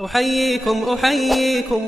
أحييكم أحييكم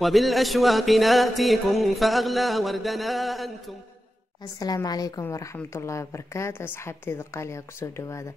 وبالأشواق ناتيكم فأغلى وردنا أنتم asalaamu calaykum waraxmatullaahi wabarakaatu asxaabteyda qaaliga kusoo dhawaada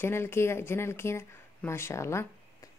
janalkiga janalkiina maasha allah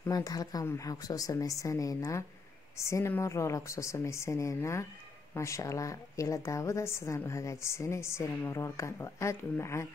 maanta halkan maxaa kusoo sameysanaynaa cinnamon rolla kusoo sameysanaynaa maasha allah ila daawada sidaan u hagaajisanay cinnamon rollkan oo aada u macaan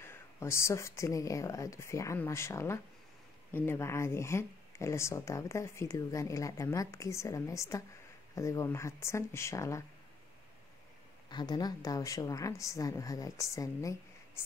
oo softnig eh oo aada u fiican maasha allah inaba caadi ahayn ila soo daawada videogan ilaa dhammaadkiisa dhameysta adigoo mahadsan insha allah haddana daawasho wacan sidaan u hagaajisanay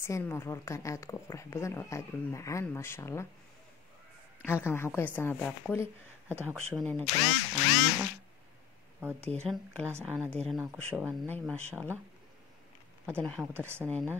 cinnamon rollkan aada ku qurux badan oo aada u macaan maasha allah halkan waxaan ku haystanaa baaquli hadda waxaan ku shubanaynaa galaas caano ah oo diiran. Galaas caano diiran ku shubanay maasha allah haddana waxaan ku darsanaynaa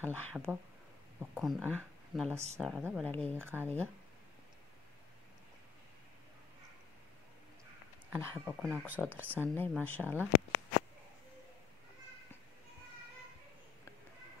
hal xabo ukun ah nala socda walaaleyga qaaliga hal xabo ukun aan kusoo darsanay maasha allah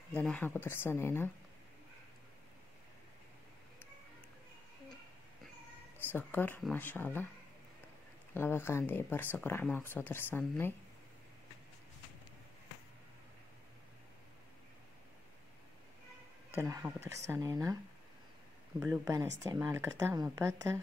haddana waxaan ku darsanaynaa sokor maasha allah laba qaanda iyo bar sokor camaan kusoo darsanay haddana waxaan ku darsanaynaa blue baana isticmaali kartaa ama batter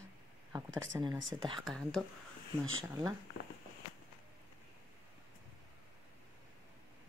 waxaan ku darsanaynaa saddex qaando maasha allah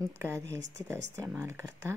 midka aada haystid aa isticmaali kartaa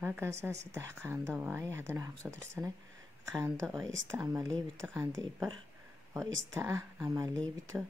waakaasaa saddex qaando waaye haddana waxaan ku soo darsanay qaando oo ista ama liibito qaando i bar oo ista ah ama liibito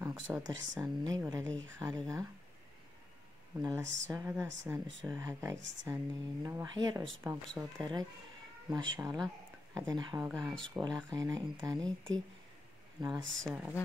aan ku soo darsanay walaaleyga qaaligaa nala socda sidaan u soo hagaajisanayno waxyar cusbaan ku soo daray maasha allah haddana xoogaha isku walaaqeynaa intaaniiti nala socda.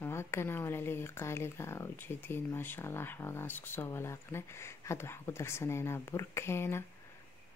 Waakana walaaleyga qaaliga a ujeediin maasha allah xoogaas ku soo walaaqnay. Hadda waxaan ku darsanaynaa burkeena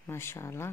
maasha allah.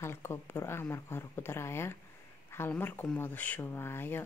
Hal koob bur ah marka hore ku darayaa hal marku mooda shubaayo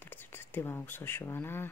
tartiib tartiib aan ku soo shubanaa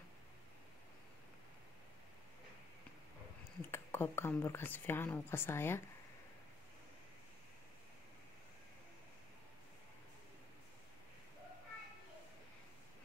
koobkan burkaas fiican uu qasayaa.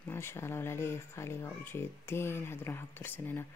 Maasha allah walaalihii qaaliga ujeediin haddana waxaan ku darsanaynaa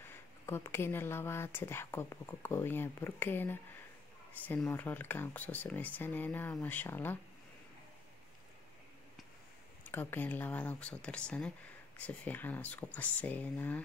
koobkeena labaad saddex koob uu ka kooban yahay burkeena. Cinnamon rollka aan ku soo sameysanaynaa maasha allah koobkeena labaad aan ku soo darsanay si fiican aan isku qaseynaa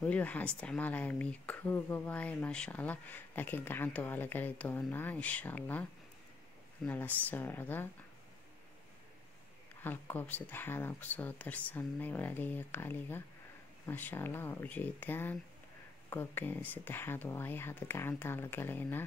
weli waxaan isticmaalayaa miikooga waaye maasha allah laakiin gacanta waa la gali doonaa insha allah nala socda. Hal koob saddexaad aan ku soo darsanay walaalihii qaaliga. Maasha allah waa ujeedaan. Koobkeena saddexaad waaye hadda gacantaan la galaynaa.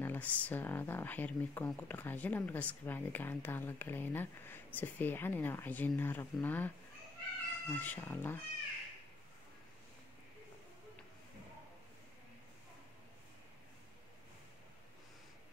Nala socda. Waxyar miikoon ku dhaqaajina markaas kabacdi gacantaan la galaynaa. Si fiican inaan cajinaa rabnaa. Maasha allah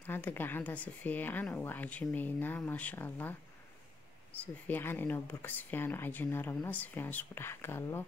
hadda gacanta si fiican uga cajimeynaa maasha allah. Si fiican inuu burka si fiican u cajina rabnaa si fiican isku dhexgalo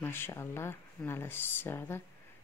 maasha allah. Nala socda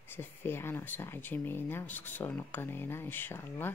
si fiican u soo cajimeynaa isku soo noqoneynaa insha allah.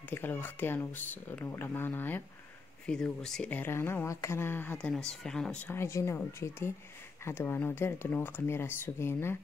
Hadii kale waqtigaa nagu dhammaanayo videogu si dheeraana. Waa kana haddana si fiican u soo cajina waa ujeediin hadda waa noo deer nooga qamiiraa sugeynaa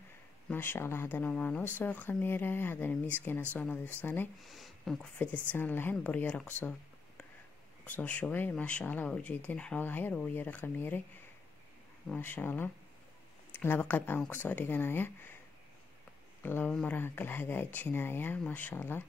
maasha allah haddana waa noo soo qamiiraya haddana miiskeena soo nadiifsanay. Aan ku fididsan lahayn buryara ku soo shubay. Maasha allah waa ujeediin xoogaha yar uu yara qamiiray maasha allah laba qayb aan ku soo dhiganaya. Laba maraan kala hagaajinaya. Maasha allah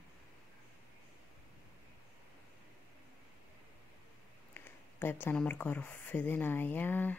qaybtana marka hore fidinaya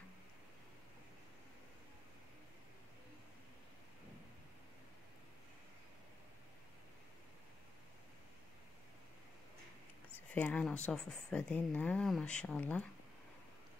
fiican oo soo fafadinaa maasha allah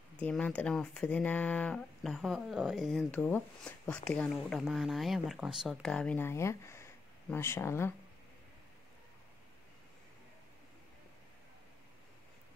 haddii maanta dhan waa fadinaa dhaho oo idin duubo waqtigan uu dhammaanaya marka waan soo gaabinaya maasha allah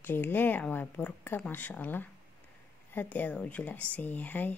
jileec waa burka maasha allah aada iyo aada u jilecsan yahay.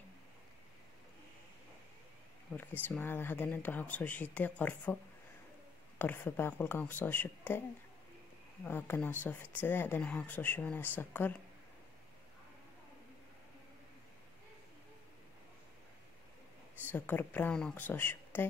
Burkiis maada haddana inta waxaa ku soo shiitay qorfo. Qorfo baaqulkan ku soo shubtay kanaa soo fidsaday haddana waxaan ku soo shubanaya sokor sokor brown aan ku soo shubtay.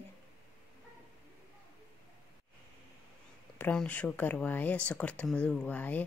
Brown sugar waaye sokorta madow waaye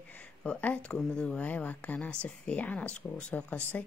oo aadka u madow waaye waa kanaa si fiican aan iskugu soo qasay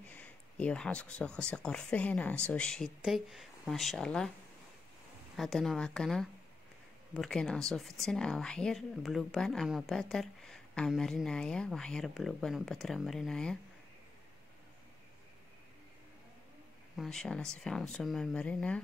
iyo waxaan isku soo qasay qorfaheena aan soo shiitay maasha allah. Haddana waa kanaa burkeena aan soo fidsanay aa waxyar blueban ama batter aan marinaya waxyar blueban ama batter aan marinaya maasha allah si fiican u soo marmarinaa.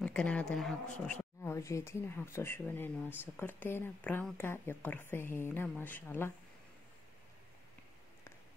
Markana haddana waxaan ku soo ujeediin waxaan ku soo shubanayna waa sokorteena brownka iyo qorfaheena maasha allah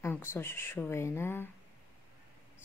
aan ku soo shushubeynaa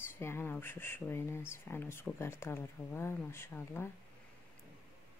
si fiican aan ushushubeynaa si fiican isku gaartaa la rabaa maasha allah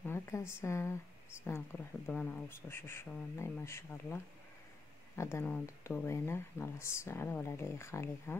markaasa sidaan quruxda badan aan ugu soo shushubanay maasha allah haddana waan duduubeynaa nala socda walaaley khaaliga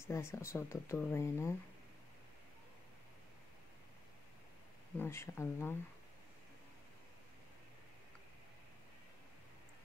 sidaasaan usoo duduubeynaa maasha allah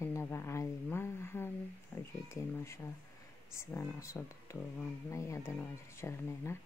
inaba caadi maahan ujeediin maasha sidaan usoo duduubanay haddana waan jarjarnaynaa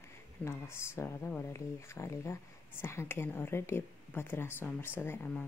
nala socda walaalihii khaaliga saxankeena already batraan soo marsaday ama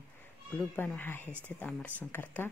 blueban waxaa haystid aa marsan kartaa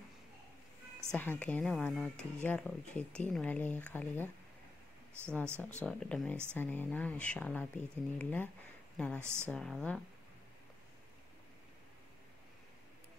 saxankeena waa noo diyaar oo ujeediin walaalihii khaaliga sidaasa u soo dhameysaneynaa insha allah biidniillah nala socda.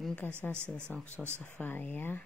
Inkaasaa sidaasaan ku soo safaayaa.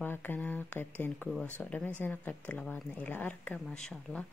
Waa kana qeybteen koo waa soo dhameysana qeybta labaadna ila arka maasha allah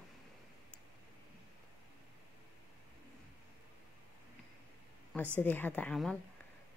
sidii hadda camal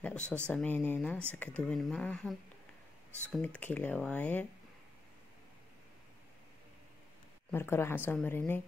le u soo sameyneynaa si ka duwan ma ahan. Isku midkii le waaye. Marka hore waxaan soo marinay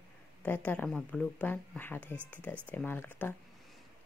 better ama blueban waxaad haystid aa isticmaali kartaa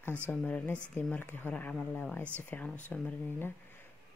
aan soo marinay sidii markii hore camal le waaye si fiican u soo marineynaa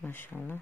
maasha allah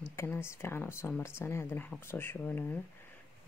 markana si fiican u soo marsanay haddana waxaan ku soo shubanayna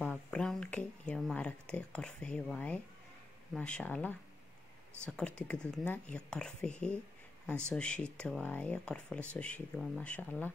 waa brownki iyo maaragtay qorfihii waaye. Maasha allah sokortii gaduudna iyo qorfihii aan soo shiita waaye. Qorfo la soo shiida waaye maasha allah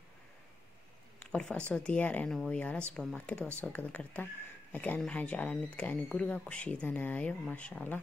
qorfo asoo diyaar ana wuu yaalla supermarket waa soo gadan kartaa laakiin ani maxaan jeclaa midka ani guriga ku shiidanayo maasha allah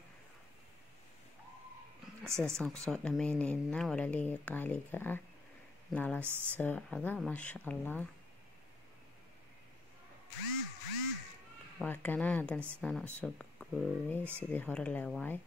sidaasaan ku soo dhameyneynaa walaalihii qaaliga ah nala socda maasha allah waa kanaa haddana sidaana u soo gooyay sidii hore le waaye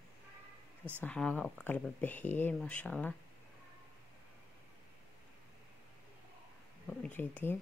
saasaan xoogaa u ka kala babixiyey maasha allah waa ujeediin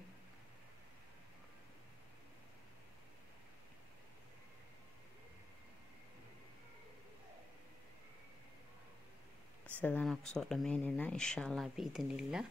sidaana ku soo dhameyneynaa insha allah biidn illah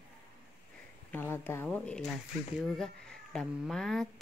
nala daawo ilaa videoga dhammaad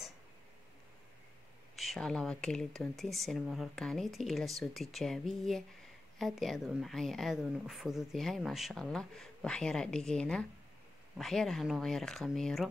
insha allah waa ka heli doontiin sinimar horkaaniiti ila soo tijaabiya aada iyo aada u macaanya aaduuna u fudud yahay maasha allah waxyaraa dhigeynaa waxyara hanoo yara khamiiro.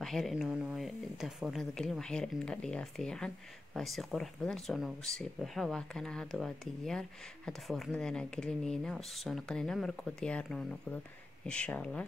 Waxyar inuuna inta foornada gelin waxyar in la dhigaa fiican. Waa si qurux badan soo noogu sii baxo waa kana hadda waa diyaar. Hadda foornadana gelineynaa isku soo noqoneynaa markuu diyaarna uu noqdo insha allah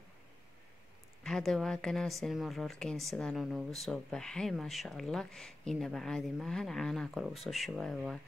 hadda waa kana sinima roorkeena sidaana noogu soo baxay maasha allah. Inaba caadi maahan caanaha kale ugu soo shubaayo waa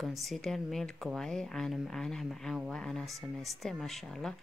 consider meelka waaye caana caanaha macaan waaye anaa sameystay maasha allah.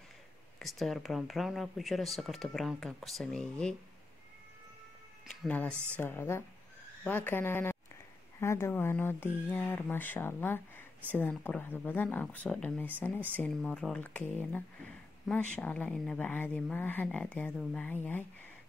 Kastoo yar brown brown oo ku jiro sokorta brownkan ku sameeyey nala socda. Waa kana hadda waa noo diyaar maasha allah. Sidan quruxda badan aan ku soo dhameysanay sinmoroolkeena maasha allah inaba caadi ma ahan aada aada u macan yahay.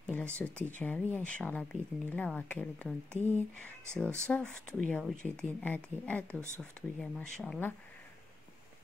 Ila soo tijaabiya insha allah biidnillah waa ka heli doontiin. Sidoo soft u yaha ujeediin aada iyo aada u soft u yahay maasha allah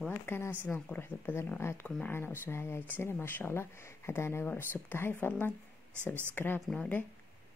waa kana sidan quruxda badan oo aada ku macaana u soo hagaajisana maasha allah haddaa naga cusub tahay fadlan subscribe noo dheh.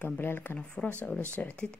Gambaleelkana furo sa ula socotid.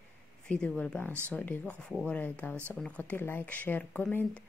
Video walba aan soo dhigo qofka ugu horreeya daawasa u noqotay like share comment.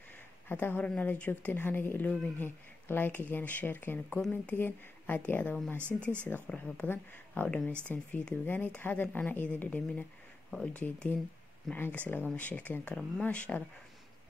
Haddaa hore nala joogteen hanaga iloobinhe likegeena sheerkeena commentigeen aada iyo aada u mahadsantiin sida quruxda badan aa u dhamaysteen videoganid hadan anaa idin dhidhamina waa ujeediin macaankiis lagama sheekeyn karo. Maasha allah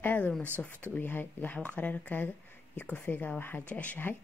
aaduna soft u yahay gaxwo qareerkaaga iyo kofeegaa waxaa jeceshahay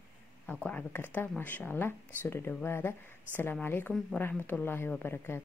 aa ku cabi kartaa. Maasha allah soo dhadhawaada asalaamu calaykum waraxmatullaahi wabarakaatu